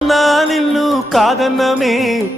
నా నిన్ను కాదన్నమే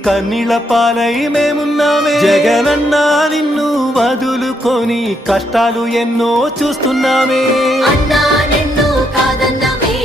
కన్నీళ్ళ పాలై మేమున్నామే. జగనన్నా నిన్ను వదులుకొని కష్టాలు ఎన్నో చూస్తున్నామే. అన్నా నిన్ను కాదన్నమే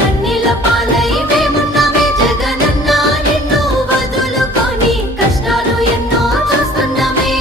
కన్నీళ్ళ పాలై మేమున్నామే. జగనన్నా నిన్ను వదులుకొని కష్టాలు ఎన్నో చూస్తున్నామే.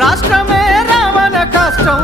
రాష్ట్రమే రావణ కష్టం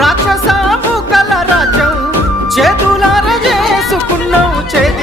రాక్షస ముక్కల రాజ్యం. చేతులార చేసుకున్నాం ఏం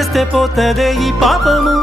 చేస్తే పోతదే ఈ పాపము.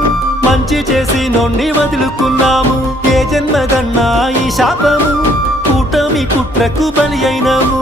మంచి చేసి నొన్ని వదులుకున్నాము. ఏ జన్మదన్నా ఈ శాపము. కూటమి కుట్రకు బలి అయినాము.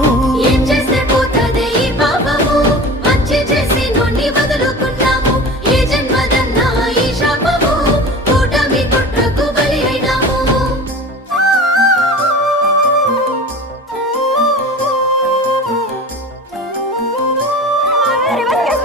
ఏం చేస్తే పోతదే ఈ పాపము. మంచి చేసి నుండి వదులుకున్నాము.